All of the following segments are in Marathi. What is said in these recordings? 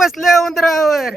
बसले उंदरावर.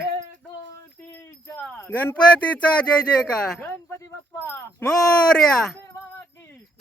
गणपतीचा जय जयकार. गणपती बाप्पा मोर्या.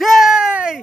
जय.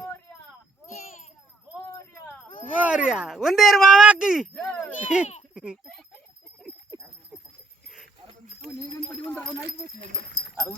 मोर्या. उंदीर बाबा की.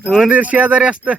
उंदीर शेजारी असत.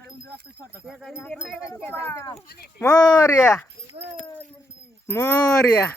मोर्या. मोर्या.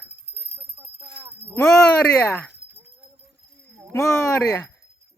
मोर्या. मोर्या.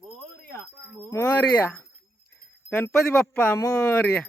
मोरया. मोर्या. गणपती बाप्पा मोर्या.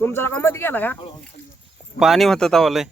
तुमचा का मध्ये गेला का? पाणी होतं तवालय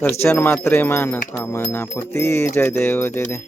दर्शन मात्रे मान कामना पुती जय देव जय देव.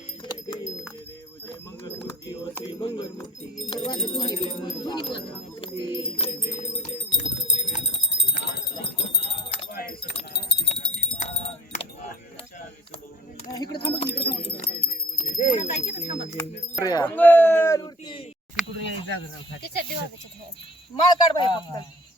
माळ काढ बाई फक्त.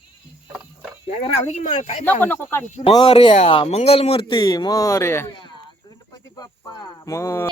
या नको नको काढ. मोर्या मंगलमूर्ती मोर्या. मोर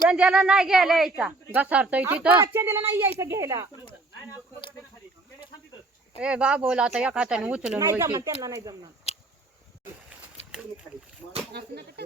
चंद्याला नाही घ्यायला यायचा. घसरतोय तिथं. चंदीला नाही यायचं घ्यायला. ए बा बोल आता एका हाताने उचलून नाही वळती. जमणार त्यांना नाही जमणार.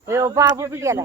ए ओ, बाबू बी गेला.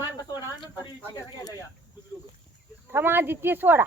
थांबा आधी ती सोडा.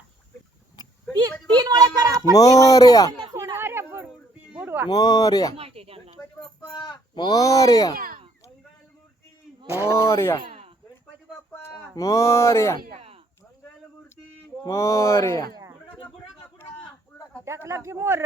ती- तीन वेळा करा मोर्या अरे, बुड- बुडवा. मोर्या मोर्या मोर्या मोर्या मोर्या टाकला की मोर.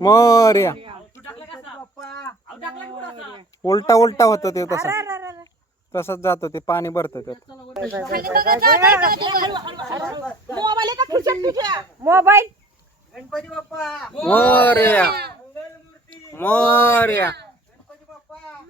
मोर्या उलटा उलटा होतं ते तसं. तसंच जातं ते पाणी भरतं त्यात. मोबाईल मोर्या. मोर्या.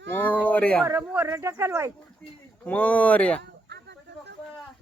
मोर्या. मोर मोर ढकलवायची मोर्या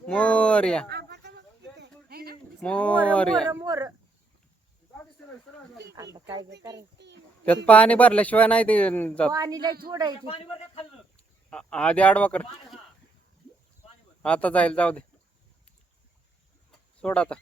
मोर्या. मोर्या. मोर मोर आता काय करायचं. त्यात पाणी भरल्याशिवाय नाही ते जात. पाणी लय सोडायची आधी आडवा कर. आता जाईल जाऊ दे. सोड आता.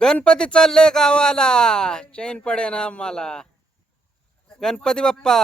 गणपती चालले गावाला. चैन पडे ना आम्हाला. गणपती बाप्पा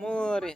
मोरे.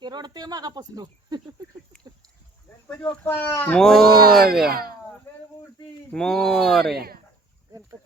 ते रडते मागापासून. गणपती बाप्पा. मोरया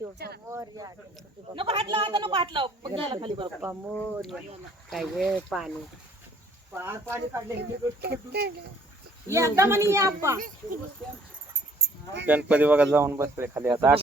नको हात लाव आता नको हात लाव. मग गेला खाली बरोबर बाप्पा मोरया. काय वेळ पाणी. या दमानी या आप्पा. गणपती बघा जाऊन बसले खाली आता.